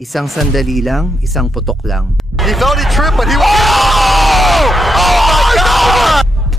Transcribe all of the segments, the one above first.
Isang sandali lang, isang putok lang. He thought he tripped, but he was. Oh! Oh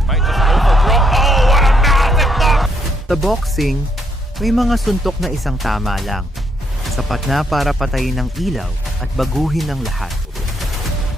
my God! Oh, what a massive knock! Sa boxing, may mga suntok na isang tama lang. Sapat na para patayin ng ilaw at baguhin ng lahat.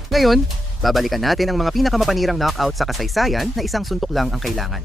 Ngayon, babalikan natin ang mga pinakamapanirang knockout sa kasaysayan na isang suntok lang ang kailangan.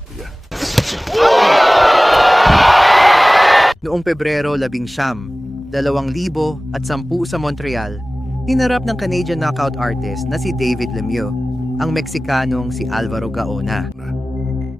Noong Pebrero 11, 2010 at 10 sa Montreal, hinarap ng Canadian knockout artist na si David Lemieux ang Meksikanong si Alvaro Gaona.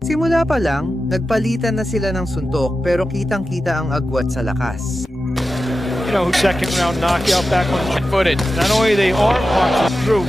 Simula pa lang, nagpalitan na sila ng suntok pero kitang-kita ang agwat sa lakas. You know, second round knockout back on footed. Not only the arm punches through,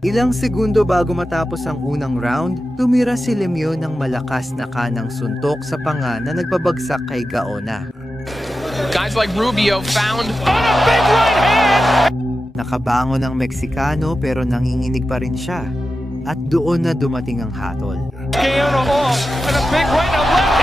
Ilang segundo bago matapos ang unang round, tumira si Lemieux ng malakas na kanang suntok sa panga na nagpabagsak kay Gaona. Guys like Rubio found on a big right hand. Nakabangon ang Meksikano pero nanginginig pa rin siya. At doon na dumating ang hatol. Gaona off and a big right and left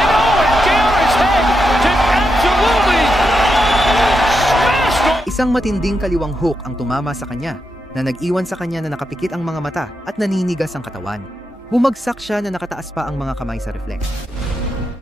Isang matinding kaliwang hook ang tumama sa kanya na nag-iwan sa kanya na nakapikit ang mga mata at naninigas ang katawan. Bumagsak siya na nakataas pa ang mga kamay sa reflex.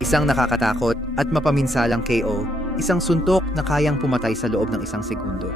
Isang nakakatakot at mapaminsalang KO, isang suntok na kayang pumatay sa loob ng isang segundo.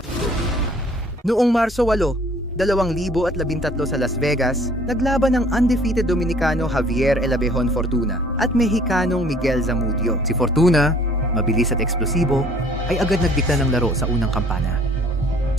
Noong Marso 8, 2013 sa Las Vegas, naglaban ang undefeated Dominicano Javier Elabejon Fortuna at Mexicanong Miguel Zamudio. Si Fortuna, mabilis at eksplosibo, ay agad nagdikta ng laro sa unang kampana.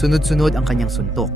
Sunod-sunod ang kanyang suntok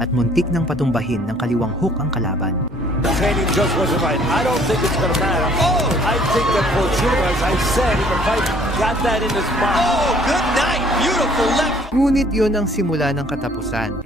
at muntik nang patumbahin ng kaliwang hook ang kalaban. The training just wasn't right. I don't think it's going to matter. Oh! I think that Fortuna, as I said in the fight, got that in his mind. Oh, good night. Beautiful left. Ngunit yon ang simula ng katapusan.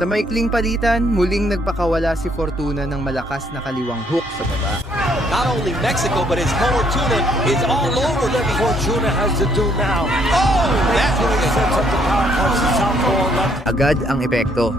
Sa maikling palitan, muling nagpakawala si Fortuna ng malakas na kaliwang hook sa baba. Not only Mexico, but his Fortuna is all over What Lemieux. Fortuna has to do now. Oh, that Make sure he sets up the power punch, the southpaw left Agad ang epekto.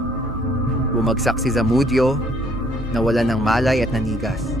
Bumagsak si Zamudio, nawala ng malay at nanigas.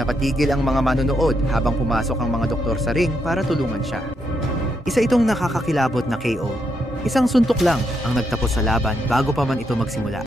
Napatigil ang mga manonood habang pumasok ang mga doktor sa ring para tulungan siya. Isa itong nakakakilabot na KO. Isang suntok lang ang nagtapos sa laban bago pa man ito magsimula.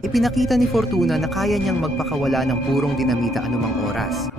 Ipinakita ni Fortuna na kaya niyang magpakawala ng purong dinamita anumang oras.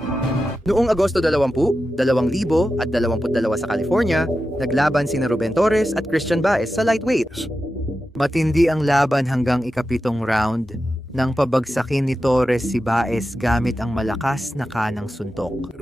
Noong Agosto 20, 2000 at 22 sa California, naglaban sina Ruben Torres at Christian Baez sa lightweight. Matindi ang laban hanggang ikapitong round nang pabagsakin ni Torres si Baez gamit ang malakas na kanang suntok.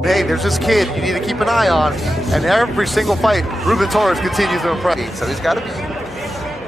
Hey, there's this kid you need to keep an eye on, and every single fight, Ruben Torres continues to impress. So he's got to be,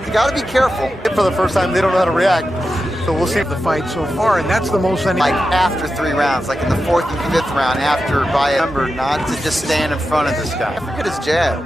he's got to be careful. For the first time, they don't know how to react. So we'll see the fight so far, and that's the most any. like after three rounds, like in the fourth and fifth round, after by remember not to just stand in front of this guy. Forget his jab.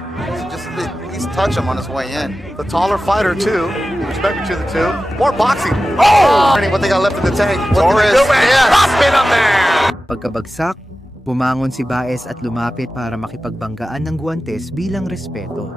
Just at least touch him on his way in. the taller fighter too. Respect between the two. More boxing. Oh! What they got left in the tank? What Torres, yes. Drop it on there. Pagkabagsak, bumangon si Baez at lumapit para makipagbanggaan ng guwantes bilang respeto.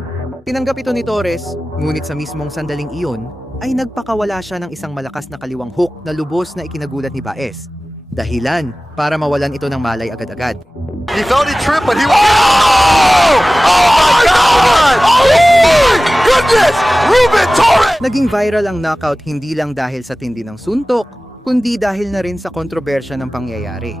Tinanggap ito ni Torres, ngunit sa mismong sandaling iyon, ay nagpakawala siya ng isang malakas na kaliwang hook na lubos na ikinagulat ni Baez. Dahilan para mawalan ito ng malay agad-agad. He thought he tripped, but he was. Oh! Oh my God! Oh my goodness! Ruben Torres! Naging viral ang knockout hindi lang dahil sa tindi ng suntok, kundi dahil na rin sa kontrobersya ng pangyayari.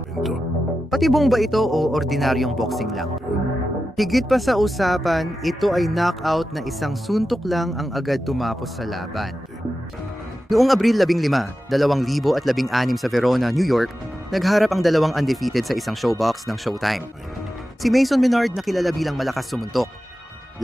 Patibong ba ito o ordinaryong boxing lang? Higit pa sa usapan, ito ay knockout na isang suntok lang ang agad tumapos sa laban. Noong Abril 15, 2016 sa Verona, New York, nagharap ang dalawang undefeated sa isang showbox ng Showtime. Si Mason Menard na kilala bilang malakas sumuntok.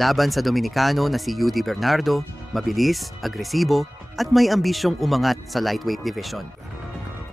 Laban sa Dominicano na si Yudi Bernardo, mabilis, agresibo, at may ambisyong umangat sa lightweight division.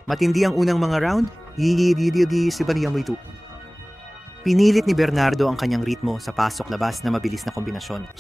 Matindi ang unang mga round, hihiriri si Bariyamo ito. Pinilit ni Bernardo ang kanyang ritmo sa pasok-labas na mabilis na kombinasyon.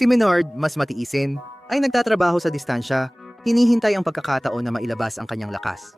Si Menard, mas matiisin, ay nagtatrabaho sa distansya, hinihintay ang pagkakataon na mailabas ang kanyang lakas.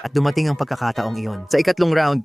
At dumating ang pagkakataong iyon. Sa ikatlong round,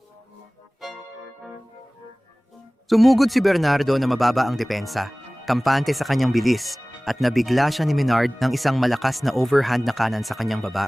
sumugod si Bernardo na mababa ang depensa, kampante sa kanyang bilis, at nabigla siya ni Menard ng isang malakas na overhand na kanan sa kanyang baba.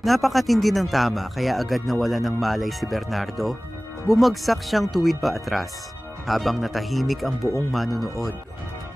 Napakatindi ng tama kaya agad nawala ng malay si Bernardo. Bumagsak siyang tuwid pa atras habang natahimik ang buong manunood.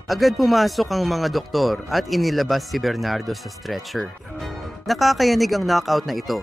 Agad pumasok ang mga doktor at inilabas si Bernardo sa stretcher. Nakakayanig ang knockout na ito.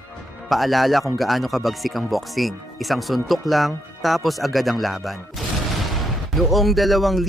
Paalala kung gaano kabagsik ang boxing. Isang suntok lang, tapos agad ang laban. Noong 2015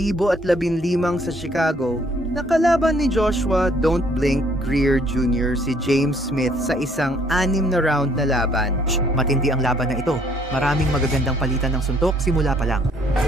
sa Chicago, nakalaban ni Joshua Don't Blink Greer Jr. si James Smith sa isang anim na round na laban. Matindi ang laban na ito. Maraming magagandang palitan ng suntok simula pa lang.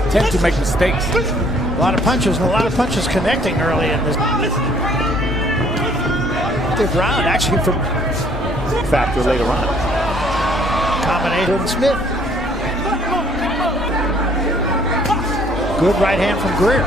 Tend to make mistakes. A lot of punches, and a lot of punches connecting early in this. Round, actually, from factor later on. Combination Smith. Good right hand from Greer.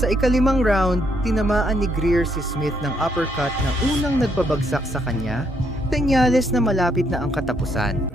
Sa ikalimang round, tinamaan ni Greer si Smith ng uppercut na unang nagpabagsak sa kanya, senyales na malapit na ang katapusan.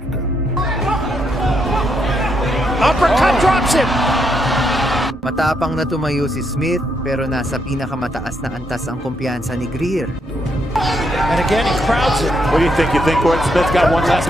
Uppercut drops him. Matapang na tumayo si Smith pero nasa pinakamataas na antas ang kumpiyansa ni Greer. And again, he crowds it. What do you think? You think Gordon Smith got one last?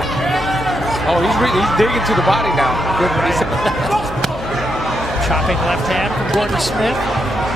Oh, he's, re- he's digging to the body now. Good release. Chopping left hand from Gordon Smith.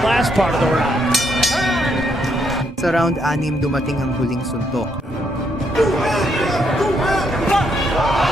Last part of the round. Sa round 6 dumating ang huling suntok.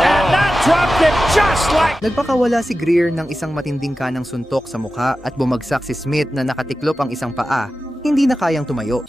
And that dropped him just like Nagpakawala si Greer ng isang matinding kanang suntok sa mukha at bumagsak si Smith na nakatiklop ang isang paa, hindi na kayang tumayo.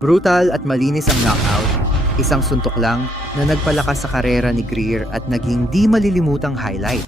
Brutal at malinis ang knockout. Isang suntok lang na nagpalakas sa karera ni Greer at naging di malilimutang highlight.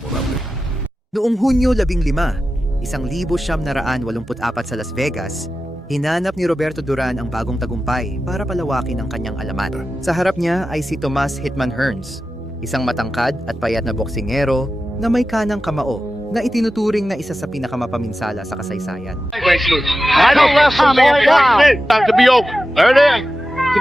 Noong Hunyo 15, isang libo siyam na raan walumput apat sa Las Vegas, hinanap ni Roberto Duran ang bagong tagumpay para palawakin ang kanyang alamat. Sa harap niya ay si Tomas Hitman Hearns, isang matangkad at payat na boksingero na may kanang kamao na itinuturing na isa sa pinakamapaminsala sa kasaysayan. I don't wrestle more now. Time to be over. There it is.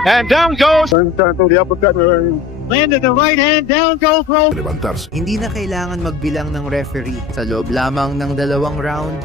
And down goes. Landed the right hand. Down goes Rowe. Hindi na kailangan magbilang ng referee. Sa loob lamang ng dalawang round,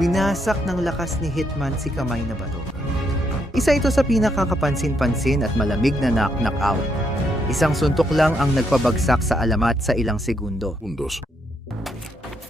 winasak ng lakas ni Hitman si kamay na bato. Isa ito sa pinakakapansin-pansin at malamig na knock-knockout. Isang suntok lang ang nagpabagsak sa alamat sa ilang segundo.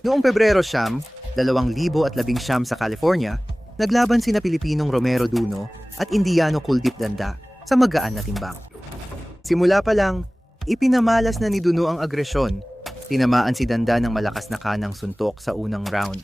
Noong Pebrero siyam, 2019 sa California, naglaban sina Pilipinong Romero Duno at Indiano Kuldip Danda sa magaan na timbang. Simula pa lang, ipinamalas na ni Duno ang agresyon. Tinamaan si Danda ng malakas na kanang suntok sa unang round.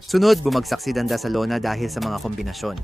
Sunod, bumagsak si Danda sa lona dahil sa mga kombinasyon.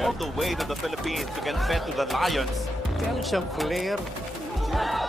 All the way to the Philippines to get fed to the Lions. Meron siyang flair.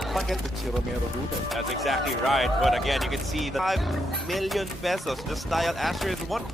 Pagdating si Romero Duno. That's exactly right. But again, you can see the 5 million pesos. Just dial Asher is one.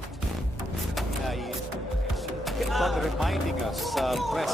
On reminding us uh, press.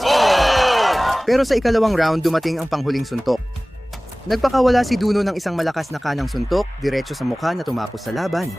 Pero sa ikalawang round, dumating ang panghuling suntok. Nagpakawala si Duno ng isang malakas na kanang suntok, diretso sa mukha na tumapos sa laban.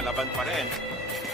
Kalaban pa rin.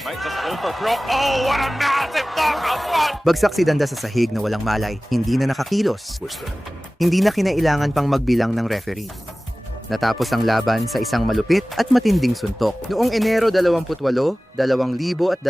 Might just overthrow. Oh, what a massive knockout! Bagsak si Danda sa sahig na walang malay, hindi na nakakilos. Hindi na kinailangan pang magbilang ng referee. Natapos ang laban sa isang malupit at matinding suntok. Noong Enero 28, 2023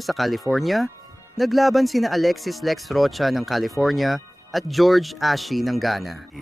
sa California, naglaban sina Alexis Lex Rocha ng California at George Ashi ng Ghana.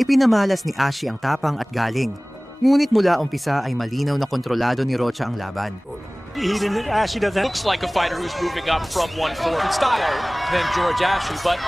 Ipinamalas ni Ashi ang tapang at galing. Ngunit mula umpisa ay malinaw na kontrolado ni Rocha ang laban. He didn't. Ashley doesn't. Looks like a fighter who's moving up from one four in style than George Ashley, but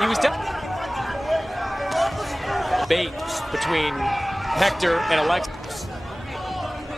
he was definitely bait between Hector and Alexis.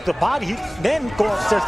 The body then goes to.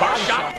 Body shot.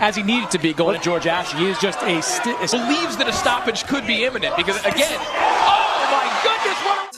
As he needed to be going to George Ashley, he is just a sti- believes that a stoppage could be imminent because again, oh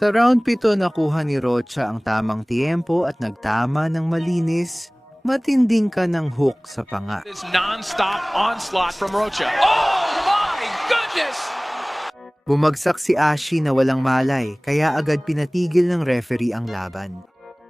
Sa round 7 nakuha ni Rocha ang tamang tiempo at nagtama ng malinis, matinding ka ng hook sa panga. this non-stop onslaught from Rocha. Oh my goodness! Bumagsak si Ashi na walang malay kaya agad pinatigil ng referee ang laban.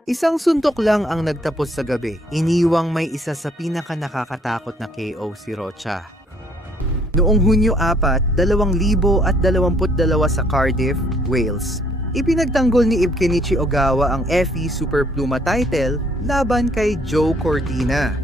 Isang suntok lang ang nagtapos sa gabi. Iniwang may isa sa pinaka nakakatakot na KO si Rocha. Noong Hunyo 4, 2022 sa Cardiff, Wales, ipinagtanggol ni Ibkenichi Ogawa ang FE Super Pluma title laban kay Joe Cortina.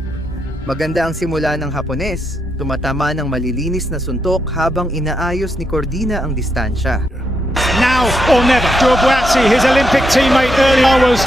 Maganda ang simula ng Hapones, tumatama ng malilinis na suntok habang inaayos ni Cordina ang distansya. Now or never. Joe Buatsi, his Olympic teammate early hours,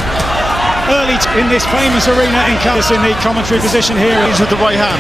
early in this famous arena in Calais in the commentary position here. He's with the right hand.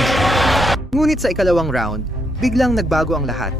Ngunit sa ikalawang round, biglang nagbago ang lahat.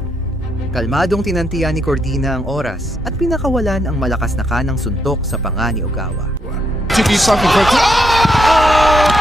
Kalmadong tinantiya ni Cordina ang oras at pinakawalan ang malakas na kanang suntok sa panga ni Ogawa.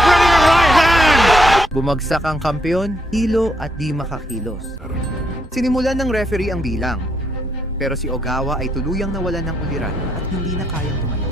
Right hand! Bumagsak ang kampeon, hilo at di makakilos. Sinimulan ng referee ang bilang. Pero si Ogawa ay tuluyang nawalan ng uliran at hindi na kayang tumayo.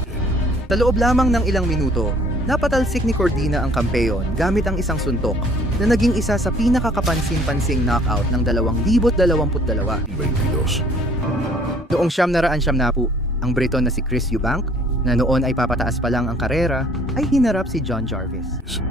Sa loob lamang ng ilang minuto, napatalsik ni Cordina ang kampeon gamit ang isang suntok na naging isa sa pinakakapansin-pansing knockout ng 2022. Noong siyam na raan siyam na po, ang Briton na si Chris Eubank, na noon ay papataas pa lang ang karera, ay hinarap si John Jarvis.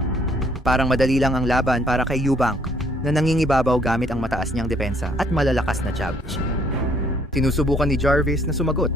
Parang madali lang ang laban para kay Eubank na nangingibabaw gamit ang mataas niyang depensa at malalakas na jab. Sinusubukan ni Jarvis na sumagot,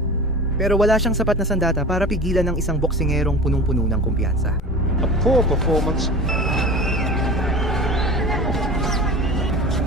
pero wala siyang sapat na sandata para pigilan ng isang boksingerong punong-puno ng kumpiyansa. A poor performance.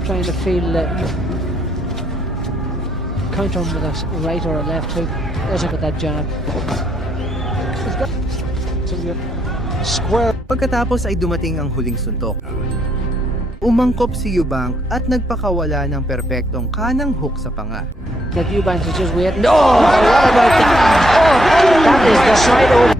trying to feel uh, counter him with a right or a left hook. Doesn't get that jab. Square. Pagkatapos ay dumating ang huling suntok. Umangkop si Eubank at nagpakawala ng perpektong kanang hook sa panga. That Eubanks is just. Oh, what about that? Oh, that is the right over.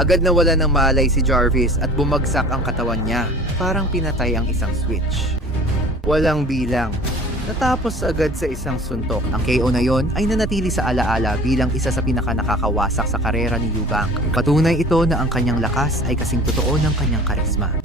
Agad na wala ng malay si Jarvis at bumagsak ang katawan niya. Parang pinatay ang isang switch. Walang bilang. Natapos agad sa isang suntok. Ang KO na yon ay nanatili sa alaala bilang isa sa pinaka nakakawasak sa karera ni Eubank. Patunay ito na ang kanyang lakas ay kasing totoo ng kanyang karisma.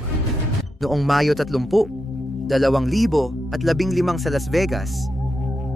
Noong Mayo 30, 2000 at 15 sa Las Vegas,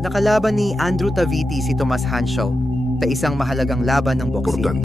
nakalaban ni Andrew Taviti si Tomas Hanshaw sa isang mahalagang laban ng boxing.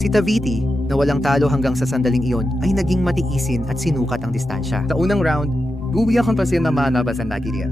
Si Taviti, na walang talo hanggang sa sandaling iyon, ay naging matiisin at sinukat ang distansya. Sa unang round, buwiyak ang pasin na manabasan Nagiria.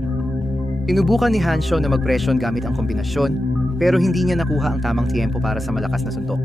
Pinubukan ni Hanshaw na mag-presyon gamit ang kombinasyon, pero hindi niya nakuha ang tamang tiempo para sa malakas na suntok.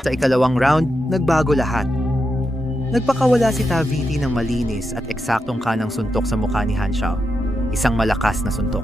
Sa ikalawang round, nagbago lahat. Nagpakawala si Taviti ng malinis at eksaktong kanang suntok sa mukha ni Hanshaw. Isang malakas na suntok.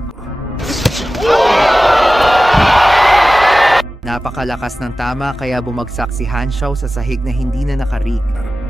Napakalakas ng tama kaya bumagsak si Hanshaw sa sahig na hindi na nakarig.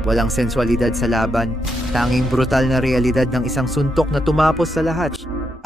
Walang sensualidad sa laban, tanging brutal na realidad ng isang suntok na tumapos sa lahat.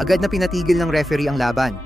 Agad na pinatigil ng referee ang laban.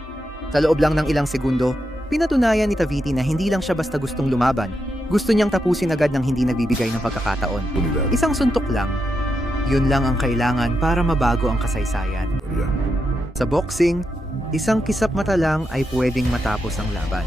Sa loob lang ng ilang segundo, pinatunayan ni Taviti na hindi lang siya basta gustong lumaban. Gusto niyang tapusin agad ng hindi nagbibigay ng pagkakataon. Isang suntok lang, yun lang ang kailangan para mabago ang kasaysayan. Sa boxing, isang kisap mata lang ay pwedeng matapos ang laban.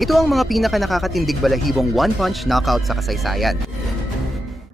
Ito ang mga pinaka nakakatindig balahibong one-punch knockout sa kasaysayan.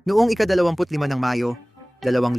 Noong ika-25 ng Mayo, 2019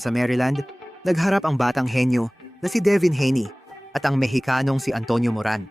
sa Maryland, nagharap ang batang henyo na si Devin Haney at ang Mexicanong si Antonio Moran.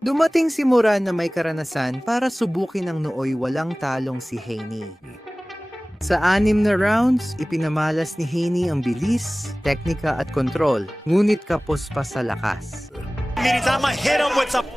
Dumating si Moran na may karanasan para subukin ang nooy walang talong si Haney. Sa anim na rounds, ipinamalas ni Haney ang bilis, teknika at kontrol, ngunit kapos pa sa lakas. Means I'm gonna hit him with some.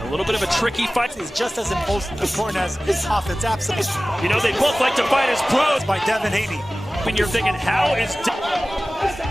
A little bit of a tricky fight. Is just as important as offense. Absolutely. You know, they both like to fight as pros. By Devin Haney. And you're thinking, how is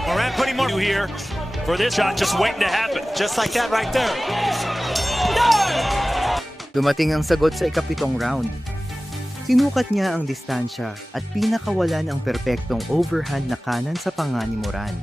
De- Moran putting more here for this shot just waiting to happen? just like that right there. Dumating ang sagot sa ikapitong round. Sinukat niya ang distansya at pinakawalan ang perpektong overhand na kanan sa panga ni Moran.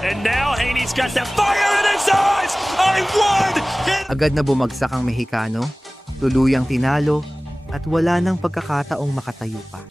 And now Haney's got that fire in his eyes. I won. Agad na bumagsak ang Mexicano, tuluyang tinalo, at wala nang pagkakataong makatayo pa.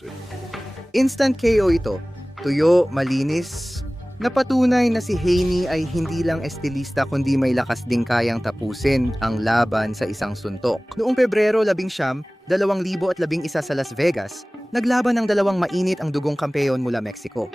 Instant KO ito. Tuyo, malinis, Napatunay na si Haney ay hindi lang estilista kundi may lakas ding kayang tapusin ang laban sa isang suntok. Noong Pebrero 11, 2011 sa Las Vegas, naglaban ng dalawang mainit ang dugong kampeon mula Mexico.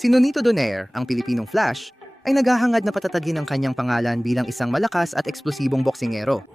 Si Nonito Donaire, ang Pilipinong Flash, ay naghahangad na patatagin ang kanyang pangalan bilang isang malakas at eksplosibong boksingero.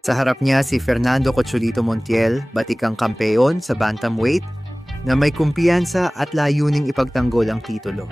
Sa harap niya si Fernando Cochulito Montiel, batikang kampeon sa bantamweight na may kumpiyansa at layuning ipagtanggol ang titulo.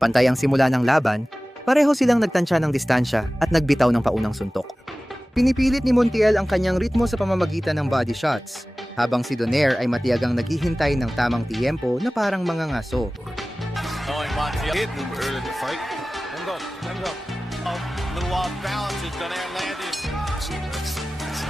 Pantay ang simula ng laban, pareho silang nagtansya ng distansya at nagbitaw ng paunang suntok. Pinipilit ni Montiel ang kanyang ritmo sa pamamagitan ng body shots, habang si Donaire ay matiyagang naghihintay ng tamang tiempo na parang mga ngaso.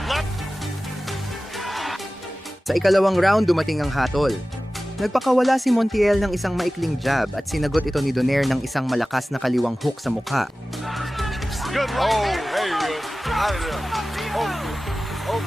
Left. Sa ikalawang round dumating ang hatol. Nagpakawala si Montiel ng isang maikling jab at sinagot ito ni Donaire ng isang malakas na kaliwang hook sa mukha. Good right. Oh, there. Oh, good. Oh,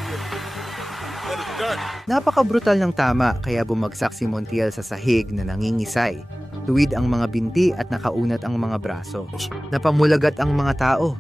done. Napaka-brutal ng tama kaya bumagsak si Montiel sa sahig na nangingisay. Tuwid ang mga binti at nakaunat ang mga braso. Napamulagat ang mga tao.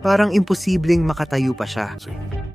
Parang imposibleng makatayo pa siya.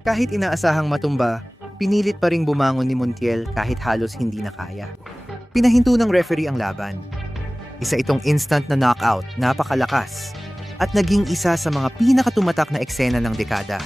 Kahit inaasahang matumba, pinilit pa ring bumangon ni Montiel kahit halos hindi na kaya. Pinahinto ng referee ang laban. Isa itong instant na knockout, napakalakas, at naging isa sa mga pinakatumatak na eksena ng dekada.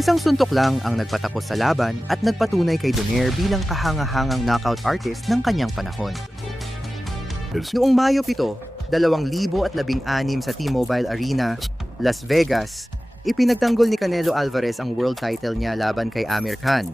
Isang suntok lang ang nagpatapos sa laban at nagpatunay kay Donaire bilang kahangahangang knockout artist ng kanyang panahon. Noong Mayo 7, 2016 sa T-Mobile Arena, Las Vegas, ipinagtanggol ni Canelo Alvarez ang world title niya laban kay Amir Khan,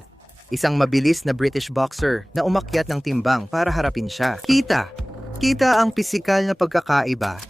isang mabilis na British boxer na umakyat ng timbang para harapin siya. Kita! Kita ang pisikal na pagkakaiba,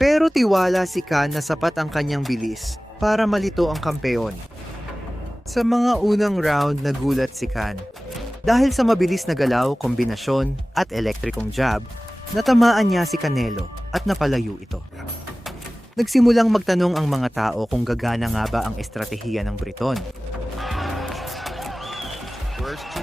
pero tiwala si Khan na sapat ang kanyang bilis para malito ang kampeon. Sa mga unang round nagulat si Khan. Dahil sa mabilis na galaw, kombinasyon at elektrikong jab, natamaan niya si Canelo at napalayo ito. Nagsimulang magtanong ang mga tao kung gagana nga ba ang estratehiya ng Briton.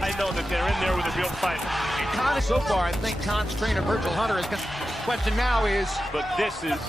I know that they're in there with a real fight. Khan, so far, I think Khan's trainer Virgil Hunter is going Question now is, But this is,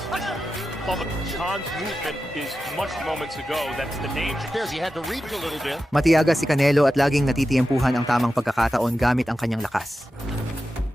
Khan's movement is much moments ago. That's the danger. he had to reach a little bit. Matiyaga si Canelo at laging natitiempuhan ang tamang pagkakataon gamit ang kanyang lakas.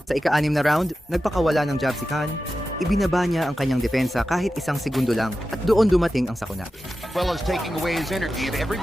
Sa ika-anim na round, nagpakawala ng jab si Khan, ibinaba niya ang kanyang depensa kahit isang segundo lang at doon dumating ang sakuna. Well as taking away his energy and every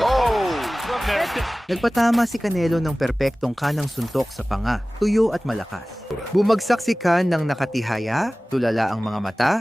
there. Nagpatama si Canelo ng perpektong kanang suntok sa panga, tuyo at malakas. Bumagsak si Khan ng nakatihaya, tulala ang mga mata,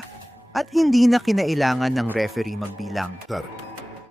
at hindi na kinailangan ng referee magbilang.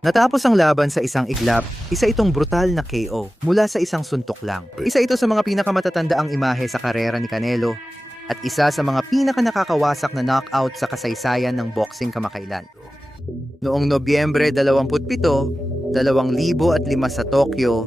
Natapos ang laban sa isang iglap, isa itong brutal na KO mula sa isang suntok lang. Isa ito sa mga pinakamatatandaang imahe sa karera ni Canelo at isa sa mga pinakanakakawasak na knockout sa kasaysayan ng boxing kamakailan. Noong Nobyembre 27, 2005 sa Tokyo,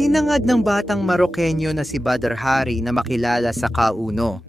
hinangad ng batang Marokenyo na si Badr Hari na makilala sa Kauno.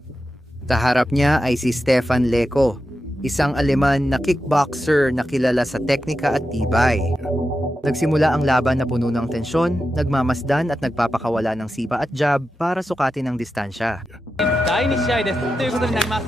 Kaharap niya ay si Stefan Leko, isang Aleman na kickboxer na kilala sa teknika at tibay. Nagsimula ang laban na puno ng tensyon, nagmamasdan at nagpapakawala ng sipa at jab para sukatin ang distansya. 第2試合ですということになります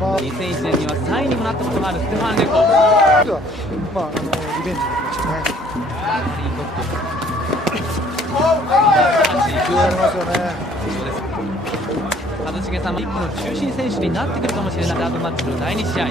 2001年には3位にもなったこともあるステファン・レコまあ、あのリベンジですね。 やりますよね。一茂さんも一歩の中心選手になってくるかもしれないダブルマッチの第2試合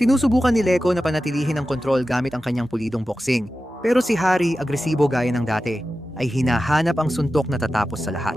Sinusubukan ni Leko na panatilihin ang kontrol gamit ang kanyang pulidong boxing. Pero si Hari, agresibo gaya ng dati, ay hinahanap ang suntok na tatapos sa lahat.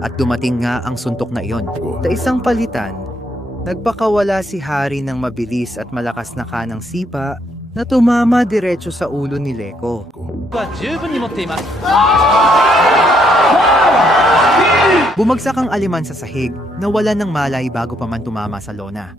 At dumating nga ang suntok na iyon. Sa isang palitan, nagpakawala si Hari ng mabilis at malakas na kanang sipa na tumama diretso sa ulo ni Leko. は十分に持っています Bumagsak ang aliman sa sahig, nawala ng malay bago pa man tumama sa lona.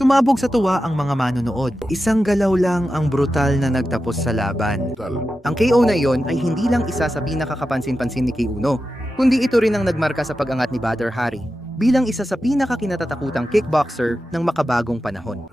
Sumabog sa tuwa ang mga manonood. Isang galaw lang ang brutal na nagtapos sa laban. Ang KO na iyon ay hindi lang isa sa pinakakapansin-pansin ni K1, kundi ito rin ang nagmarka sa pag-angat ni Badr Hari bilang isa sa pinakakinatatakutang kickboxer ng makabagong panahon.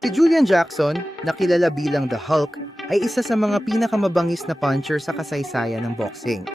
Si Julian Jackson, na kilala bilang The Hulk, ay isa sa mga pinakamabangis na puncher sa kasaysayan ng boxing.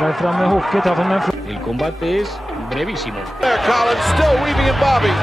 Drar fram med hocket här från den El combate es brevísimo. There, Collins still weaving and bobbing.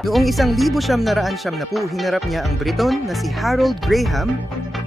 Noong isang libo siyam na raan siyam na po, hinarap niya ang Briton na si Harold Graham,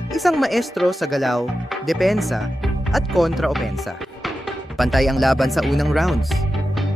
isang maestro sa galaw, depensa, at kontra-opensa. Pantay ang laban sa unang rounds.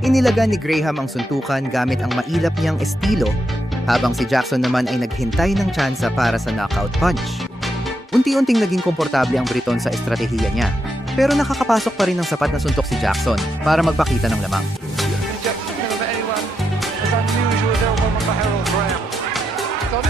Inilaga ni Graham ang suntukan gamit ang mailap niyang estilo, habang si Jackson naman ay naghintay ng tsansa para sa knockout punch. Unti-unting naging komportable ang Briton sa estratehiya niya, pero nakakapasok pa rin ng sapat na suntok si Jackson para magpakita ng lamang.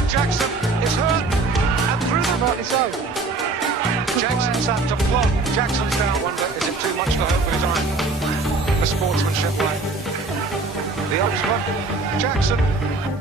Jackson is hurt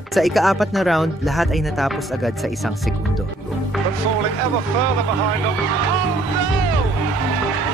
Sa ikaapat na round, lahat ay natapos agad sa isang segundo. Ever further behind them. Oh no!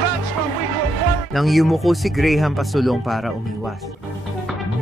That's what we were worried. Nang yumuko si Graham pasulong para umiwas.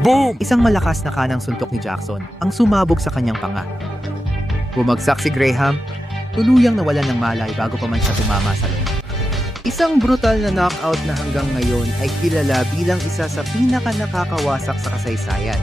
Boom! Isang malakas na kanang suntok ni Jackson ang sumabog sa kanyang panga. Bumagsak si Graham, tuluyang nawalan ng malay bago pa man siya tumama sa loob. Isang brutal na knockout na hanggang ngayon ay kilala bilang isa sa pinaka nakakawasak sa kasaysayan.